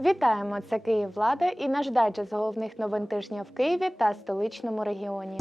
Вітаємо! Це Київ Влада і наш дайджест головних новин тижня в Києві та столичному регіоні.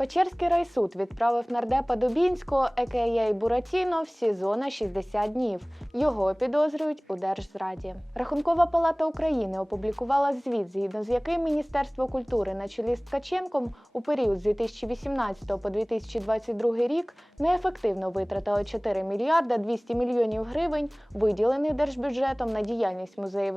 Печерський райсуд відправив нардепа Дубінського, а.к.а. Буратіно, в СІЗО на 60 днів. Його підозрюють у держзраді. Рахункова палата України опублікувала звіт, згідно з яким Міністерство культури на чолі з Ткаченком у період з 2018 по 2022 рік неефективно витратило 4 мільярда 200 мільйонів гривень, виділених держбюджетом на діяльність музеїв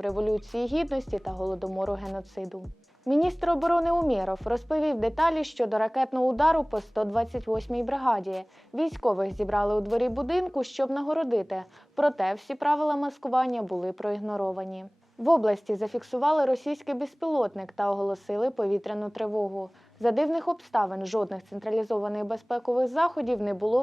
Революції Гідності та голодомору геноциду. Міністр оборони Умєров розповів деталі щодо ракетного удару по 128-й бригаді. Військових зібрали у дворі будинку, щоб нагородити. Проте всі правила маскування були проігноровані. В області зафіксували російський безпілотник та оголосили повітряну тривогу. За дивних обставин жодних централізованих безпекових заходів не було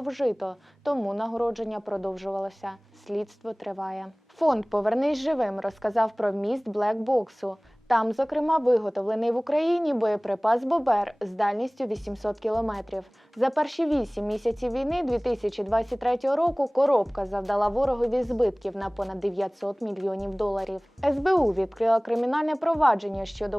вжито, тому нагородження продовжувалося. Слідство триває. Фонд Повернись живим розказав про міст блекбоксу. Там, зокрема, виготовлений в Україні боєприпас Бобер з дальністю 800 кілометрів. За перші вісім місяців війни 2023 року коробка завдала ворогові збитків на понад 900 мільйонів доларів. СБУ відкрила кримінальне провадження щодо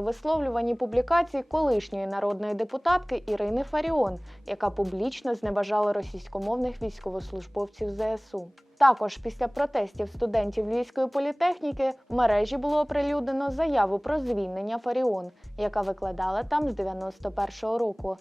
висловлювань публікацій колишньої народної депутатки Ірини Фаріон, яка публічно зневажала російськомовних військовослужбовців ЗСУ. Також після протестів студентів Львівської політехніки в мережі було оприлюднено заяву про звільнення Фаріон, яка викладала там з 91-го року.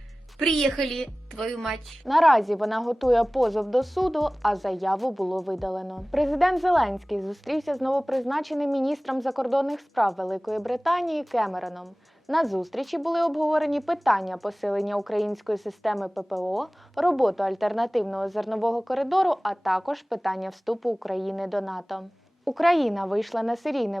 Приехали, твою мать. Наразі вона готує позов до суду, а заяву було видалено. Президент Зеленський зустрівся з новопризначеним міністром закордонних справ Великої Британії Кемероном. На зустрічі були обговорені питання посилення української системи ППО, роботу альтернативного зернового коридору, а також питання вступу України до НАТО. Україна вийшла на серійне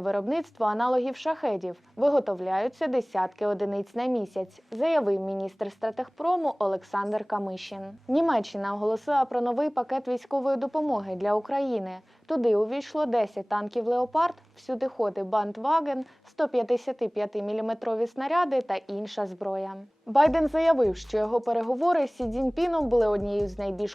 виробництво аналогів шахедів. Виготовляються десятки одиниць на місяць, заявив міністр стратегпрому Олександр Камишин. Німеччина оголосила про новий пакет військової допомоги для України. Туди увійшло 10 танків Леопард, всюдиходи Бандваген, 155-мм снаряди та інша зброя. Байден заявив, що його переговори з Сі Цзіньпіном були однією з найбільш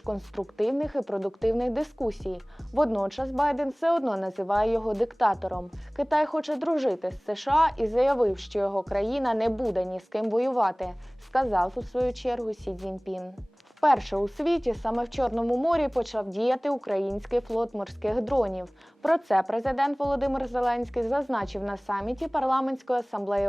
конструктивних і продуктивних дискусій. Водночас Байден все одно називає його диктатором. Китай хоче дружити з США і заявив, що його країна не буде ні з ким воювати, сказав у свою чергу Сі Цзіньпін. Вперше у світі саме в Чорному морі почав діяти український флот морських дронів. Про це президент Володимир Зеленський зазначив на саміті парламентської асамблеї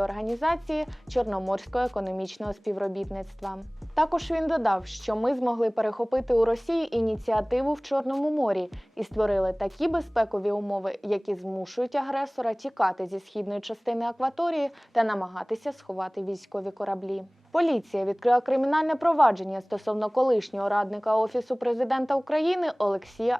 організації Чорноморського економічного співробітництва. Також він додав, що ми змогли перехопити у Росії ініціативу в Чорному морі і створили такі безпекові умови, які змушують агресора тікати зі східної частини акваторії та намагатися сховати військові кораблі. Поліція відкрила кримінальне провадження стосовно колишнього радника Офісу президента України Олексія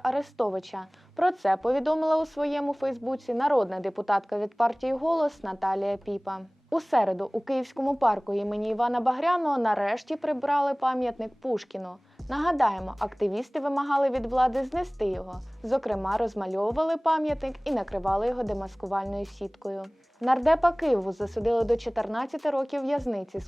Арестовича. Про це повідомила у своєму Фейсбуці народна депутатка від партії Голос Наталія Піпа. У середу у Київському парку імені Івана Багряного нарешті прибрали пам'ятник Пушкіну. Нагадаємо, активісти вимагали від влади знести його. Зокрема, розмальовували пам'ятник і накривали його демаскувальною сіткою. Нардепа Києву засудили до 14 років в'язниці з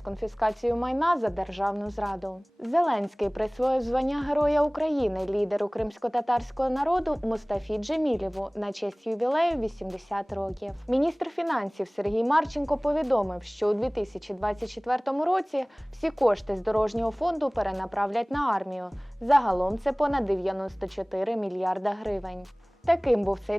конфіскацією майна за державну зраду. Зеленський присвоїв звання Героя України лідеру кримсько-татарського народу Мустафі Джемілєву на честь ювілею 80 років. Міністр фінансів Сергій Марченко повідомив, що у 2024 році всі кошти з дорожнього фонду перенаправлять на армію. Загалом це понад 94 мільярда гривень. Таким був цей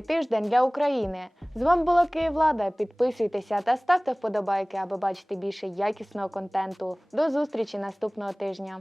тиждень для України. З вами була Київлада. Підписуйтеся та ставте вподобайки, аби бачити більше якісного контенту. До зустрічі наступного тижня.